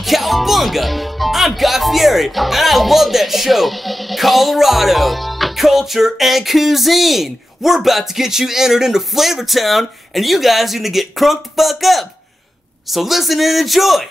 Holy cowabunga! I'm Guy Fieri, and I love that show, Colorado Culture and Cuisine. We're about to get you entered into Flavor Town, and you guys are gonna get crunked the fuck up. So listen and enjoy.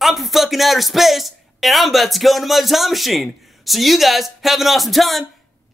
I'm from fucking outer space, and I'm about to go into my time machine. So you guys have an awesome time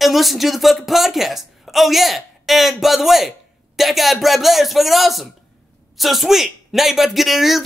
and listen to the fucking podcast. Oh yeah, and by the way, that guy Brad Blair is fucking awesome. So sweet. Now you're about to get in here.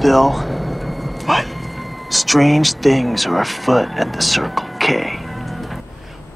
Bill. What? Strange things are afoot at the Circle K.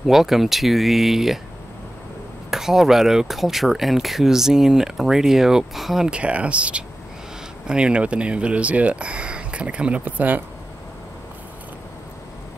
Welcome to the Colorado Culture and Cuisine Radio Podcast. I don't even know what the name of it is yet. I'm kind of coming up with that.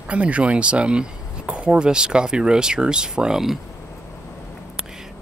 I'm enjoying some Corvus Coffee Roasters from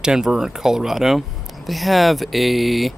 Denver, Colorado. They have a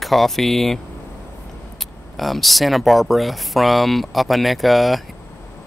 coffee um, Santa Barbara from Apaneca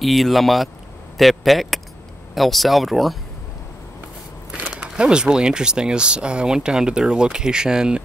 Ilamatepec, El Salvador. That was really interesting. Is uh, I went down to their location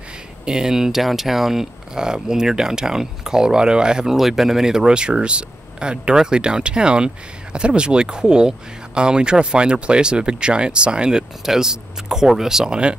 in downtown, uh, well near downtown Colorado. I haven't really been to many of the roasters uh, directly downtown. I thought it was really cool. Um, when you try to find their place, they have a big giant sign that says Corvus on it,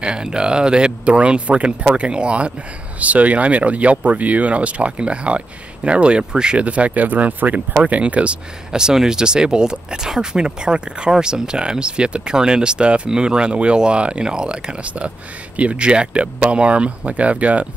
and uh, they had their own freaking parking lot. So you know, I made a Yelp review, and I was talking about how, you know, I really appreciate the fact they have their own freaking parking because as someone who's disabled, it's hard for me to park a car sometimes if you have to turn into stuff and move it around the wheel a lot, you know, all that kind of stuff. If you have a jacked up bum arm like I've got.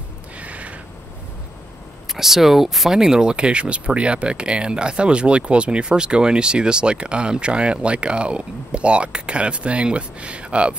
So finding their location was pretty epic, and I thought it was really cool. Is when you first go in, you see this like um, giant like uh, block kind of thing with uh,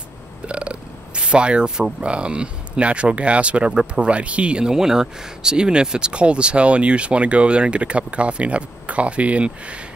uh, fire for um, natural gas, whatever, to provide heat in the winter. So even if it's cold as hell and you just want to go over there and get a cup of coffee and have coffee and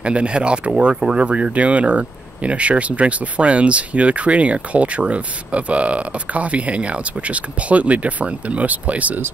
and then head off to work or whatever you're doing, or you know share some drinks with friends, you know they're creating a culture of of uh, of coffee hangouts, which is completely different than most places.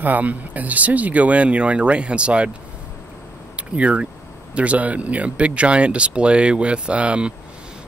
Um, and as soon as you go in, you know, on your right hand side, you're there's a you know big giant display with um,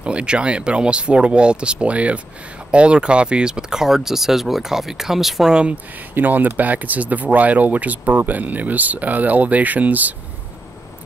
only giant, but almost floor to wall display of all their coffees with cards that says where the coffee comes from. You know, on the back it says the varietal, which is bourbon. It was uh, the elevations,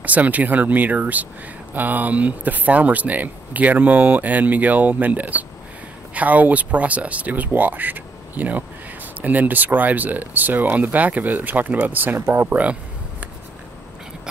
1700 meters. Um, the farmer's name, Guillermo and Miguel Mendez. How it was processed. It was washed. You know, and then describes it. So on the back of it, they're talking about the Santa Barbara.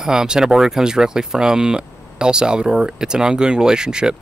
Um, Santa Barbara comes directly from El Salvador. It's an ongoing relationship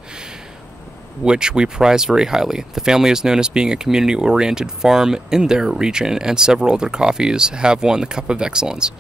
which we prize very highly. The family is known as being a community oriented farm in their region, and several other coffees have won the Cup of Excellence.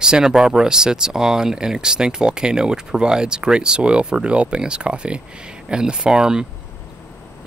Santa Barbara sits on an extinct volcano which provides great soil for developing this coffee, and the farm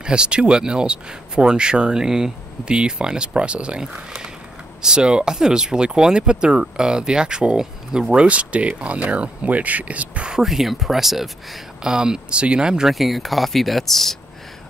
has two wet mills for ensuring the finest processing. So I thought it was really cool, and they put their uh, the actual the roast date on there, which is pretty impressive. Um, so you know, I'm drinking a coffee that's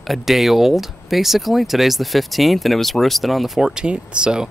a day old, basically. Today's the 15th, and it was roasted on the 14th. So,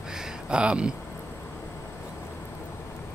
um,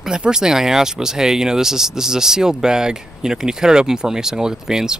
the first thing I asked was, "Hey, you know, this is this is a sealed bag. You know, can you cut it open for me so I can look at the beans?"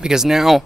Because now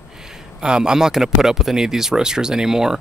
um, I'm not going to put up with any of these roasters anymore.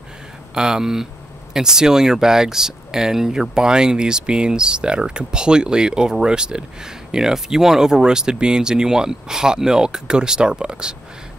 Um, and sealing your bags, and you're buying these beans that are completely over roasted. You know, if you want over roasted beans and you want hot milk, go to Starbucks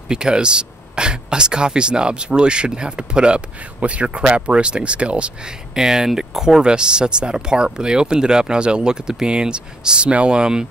because us coffee snobs really shouldn't have to put up with your crap roasting skills. And Corvus sets that apart where they opened it up and I was able to look at the beans, smell them,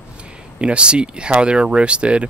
you know, see how they were roasted.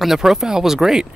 And the profile was great.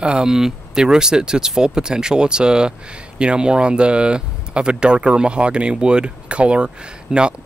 Um, they roasted it to its full potential. It's a, you know, more on the of a darker mahogany wood color, not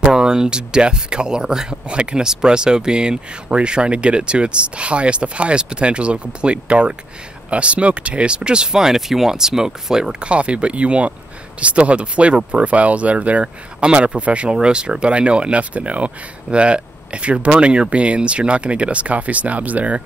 burned death color like an espresso bean, where you're trying to get it to its highest of highest potentials of complete dark uh, smoke taste, which is fine if you want smoke flavored coffee, but you want to still have the flavor profiles that are there. I'm not a professional roaster, but I know enough to know that if you're burning your beans, you're not going to get us coffee snobs there,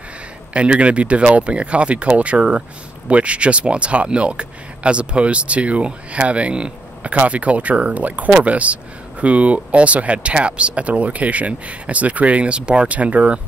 and you're going to be developing a coffee culture which just wants hot milk as opposed to having a coffee culture like Corvus, who also had taps at their location. And so they're creating this bartender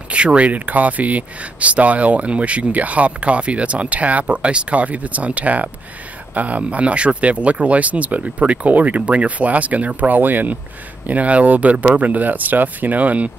curated coffee style in which you can get hopped coffee that's on tap or iced coffee that's on tap. Um, I'm not sure if they have a liquor license, but it'd be pretty cool. if you can bring your flask in there probably, and you know add a little bit of bourbon to that stuff, you know, and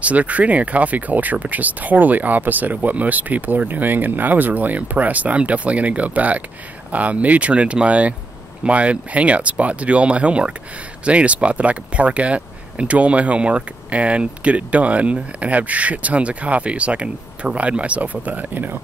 so they're creating a coffee culture, which is totally opposite of what most people are doing. And I was really impressed. And I'm definitely going to go back, um, maybe turn it into my my hangout spot to do all my homework because I need a spot that I can park at and do all my homework and get it done and have shit tons of coffee so I can provide myself with that, you know.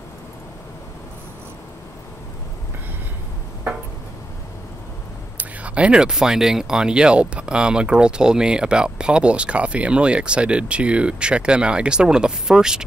I ended up finding on Yelp, um, a girl told me about Pablo's Coffee. I'm really excited to check them out. I guess they're one of the first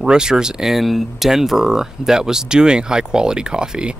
roasters in Denver that was doing high quality coffee.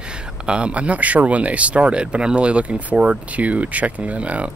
Um, I'm not sure when they started, but I'm really looking forward to checking them out.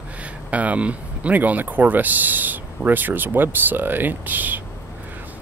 Um, I'm going to go on the Corvus Roasters website,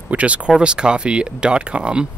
which is corvuscoffee.com.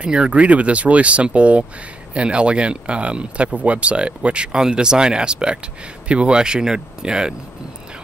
And you're greeted with this really simple and elegant um, type of website, which on the design aspect, people who actually know know,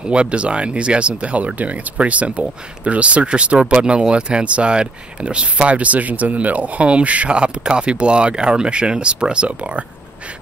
web design, these guys know what the hell they're doing. It's pretty simple. There's a search or store button on the left hand side, and there's five decisions in the middle home, shop, coffee blog, our mission, and espresso bar.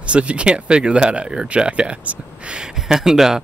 So if you can't figure that out, you're a jackass. and uh,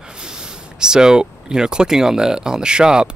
so, you know, clicking on the on the shop,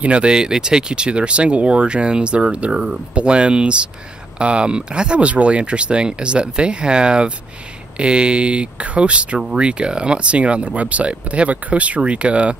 you know, they, they take you to their single origins, their their blends, um, and I thought was really interesting is that they have a Costa Rica. I'm not seeing it on their website, but they have a Costa Rica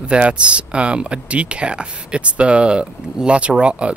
that's um, a decaf. It's the Latara- uh,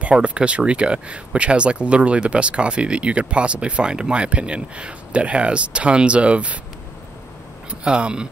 part of Costa Rica, which has like literally the best coffee that you could possibly find, in my opinion. That has tons of um,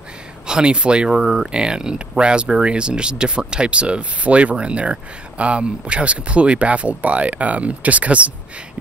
honey flavor and raspberries and just different types of flavor in there, um, which I was completely baffled by. Um, just because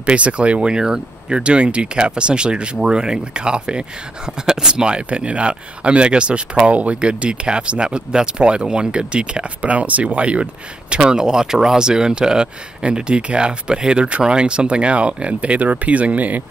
basically when you're you're doing decaf, essentially you're just ruining the coffee. that's my opinion. I, I, mean, I guess there's probably good decafs, and that that's probably the one good decaf. But I don't see why you would turn a La into into decaf. But hey, they're trying something out, and they they're appeasing me.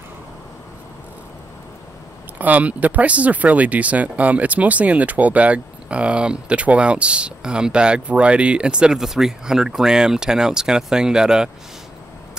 Um, the prices are fairly decent. Um, it's mostly in the 12 bag, um, the 12 ounce um, bag variety instead of the 300 gram, 10 ounce kind of thing that uh,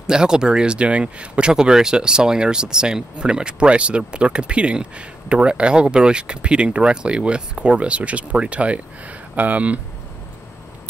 that Huckleberry is doing, which Huckleberry is selling theirs at the same pretty much price. So they're they're competing direct. Uh, Huckleberry is competing directly with Corvus, which is pretty tight. Um,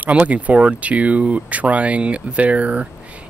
I'm looking forward to trying their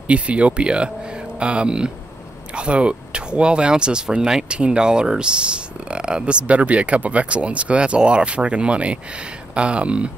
Ethiopia. Um, although 12 ounces for $19 uh, this better be a cup of excellence because that's a lot of friggin' money. Um,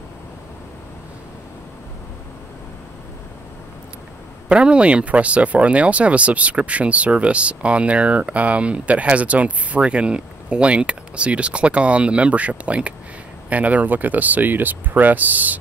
but i'm really impressed so far and they also have a subscription service on there um, that has its own friggin' link. So you just click on the membership link and i look at this. So you just press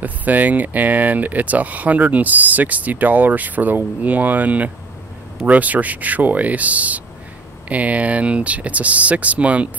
the thing and it's $160 for the one roaster's choice and it's a six month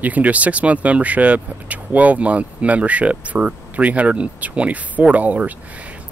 you can do a six month membership a 12 month membership for $324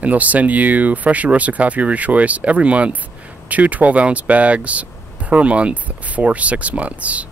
and they'll send you freshly roasted coffee of your choice every month two 12 ounce bags per month for six months.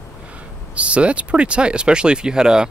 So that's pretty tight especially if you had a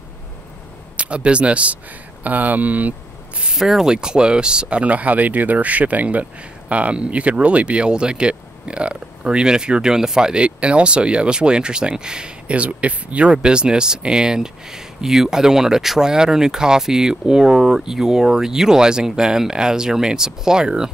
a business um, fairly close. I don't know how they do their shipping but um, you could really be able to get, uh, or even if you were doing the five. Eight. and also, yeah, was really interesting, is if you're a business and you either wanted to try out a new coffee or you're utilizing them as your main supplier,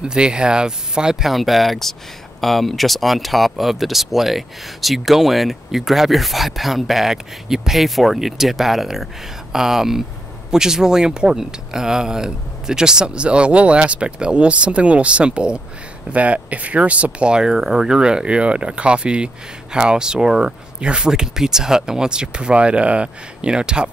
they have five pound bags um, just on top of the display. So you go in, you grab your five pound bag, you pay for it, and you dip out of there, um, which is really important. Uh, just some, a little aspect that little something a little simple that if you're a supplier or you're a, you're a coffee house or you're a freaking Pizza Hut that wants to provide a you know top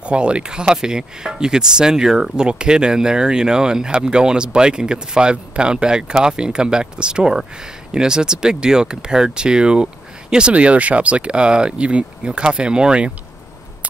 quality coffee, you could send your little kid in there, you know, and have him go on his bike and get the five pound bag of coffee and come back to the store, you know. So it's a big deal compared to you know some of the other shops like uh, even you know Cafe Amore.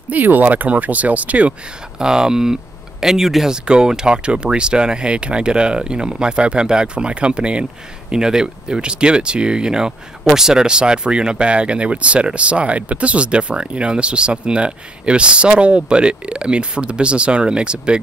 They do a lot of commercial sales too. Um, and you just go and talk to a barista and hey, can I get a you know my five pound bag for my company? And you know they they would just give it to you, you know, or set it aside for you in a bag, and they would set it aside. But this was different, you know, and this was something that it was subtle, but it I mean for the business owner it makes a big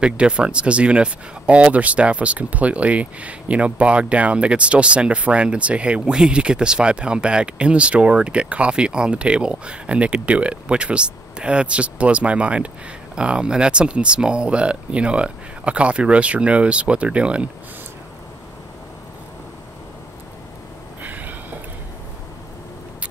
big difference because even if all their staff was completely you know bogged down, they could still send a friend and say, hey, we need to get this five pound bag in the store to get coffee on the table, and they could do it, which was that just blows my mind. Um, and that's something small that you know a, a coffee roaster knows what they're doing.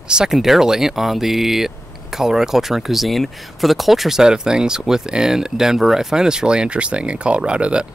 Secondarily, on the Colorado culture and cuisine, for the culture side of things within Denver, I find this really interesting in Colorado that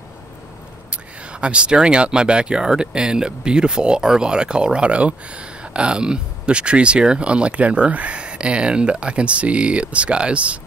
I'm staring out my backyard in beautiful Arvada, Colorado. Um, there's trees here, unlike Denver, and I can see the skies.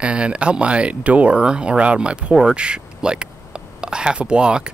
And out my door or out of my porch, like half a block,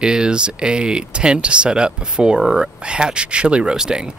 is a tent set up for hatch chili roasting.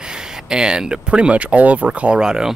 And pretty much all over Colorado,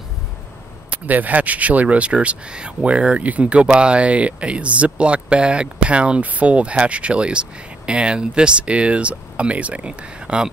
they have hatch chili roasters where you can go buy a Ziploc bag pound full of hatch chilies. And this is amazing. Um,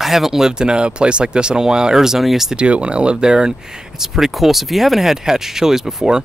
I haven't lived in a place like this in a while. Arizona used to do it when I lived there, and it's pretty cool. So if you haven't had hatch chilies before,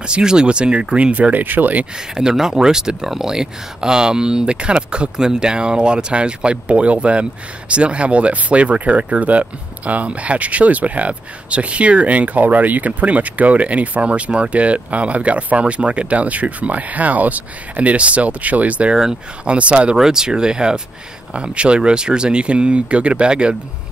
it's usually what's in your green verde chili, and they're not roasted normally. Um, they kind of cook them down a lot of times, or probably boil them, so they don't have all that flavor character that um, hatch chilies would have. So here in Colorado, you can pretty much go to any farmer's market. Um, I've got a farmer's market down the street from my house, and they just sell the chilies there. And on the side of the roads here, they have um, chili roasters, and you can go get a bag of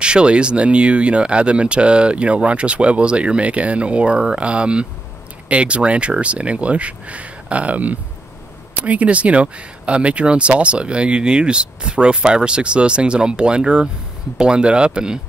chilies, and then you you know add them into you know ranchos huevos that you're making, or um, eggs ranchers in English. Um, or you can just, you know, uh, make your own salsa. You, need to just throw five or six of those things in a blender, blend it up, and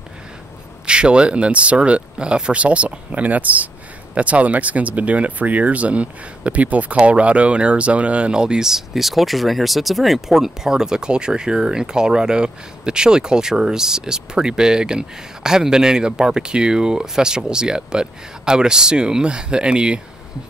chill it, and then serve it uh, for salsa. I mean, that's that's how the Mexicans have been doing it for years, and the people of Colorado and Arizona and all these these cultures around here. So it's a very important part of the culture here in Colorado. The chili culture is is pretty big, and I haven't been to any of the barbecue festivals yet, but I would assume that any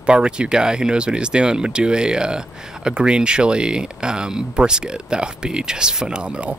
barbecue guy who knows what he's doing would do a uh, a green chili um, brisket. That would be just phenomenal.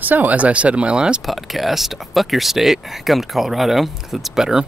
So, as I said in my last podcast, fuck your state, come to Colorado because it's better.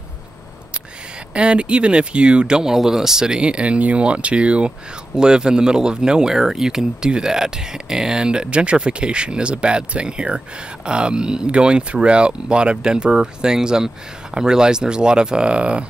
And even if you don't want to live in the city and you want to live in the middle of nowhere, you can do that. And gentrification is a bad thing here. Um, going throughout a lot of Denver things, I'm I'm realizing there's a lot of uh,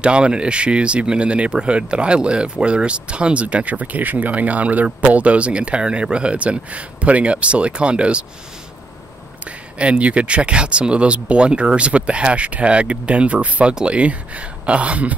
dominant issues even in the neighborhood that I live, where there's tons of gentrification going on, where they're bulldozing entire neighborhoods and putting up silly condos and you could check out some of those blunders with the hashtag Denver Fugly, um,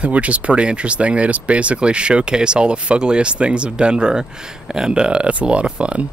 which is pretty interesting. They just basically showcase all the fuggliest things of Denver, and uh, it's a lot of fun.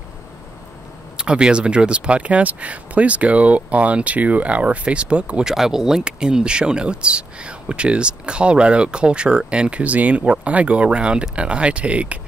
Hope you guys have enjoyed this podcast. Please go on to our Facebook, which I will link in the show notes, which is Colorado Culture and Cuisine, where I go around and I take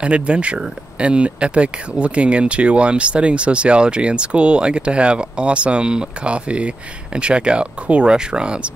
an adventure, an epic looking into while I'm studying sociology in school. I get to have awesome coffee and check out cool restaurants.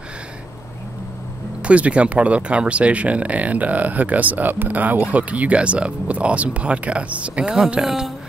Please become part of the conversation and uh, hook us up, and I will hook you guys up with awesome podcasts and content.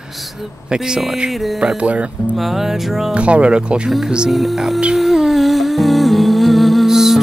Thank you so much. Brad Blair, Colorado Culture and Cuisine out.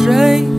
Strengthen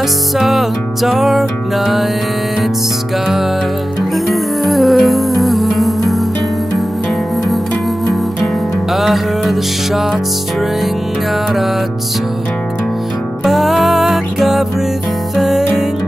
I saw a dark night sky. I heard the shots ring out. I took back everything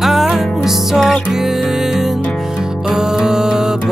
I was talking about.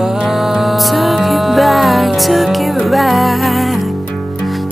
Took it back, took it back,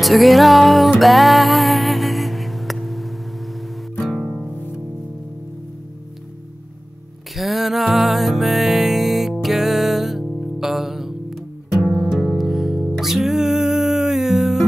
took it all back. Can I I make it up to you?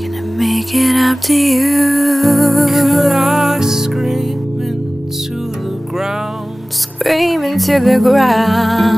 Gonna make it up to you. Could I scream into the ground? Scream into the ground.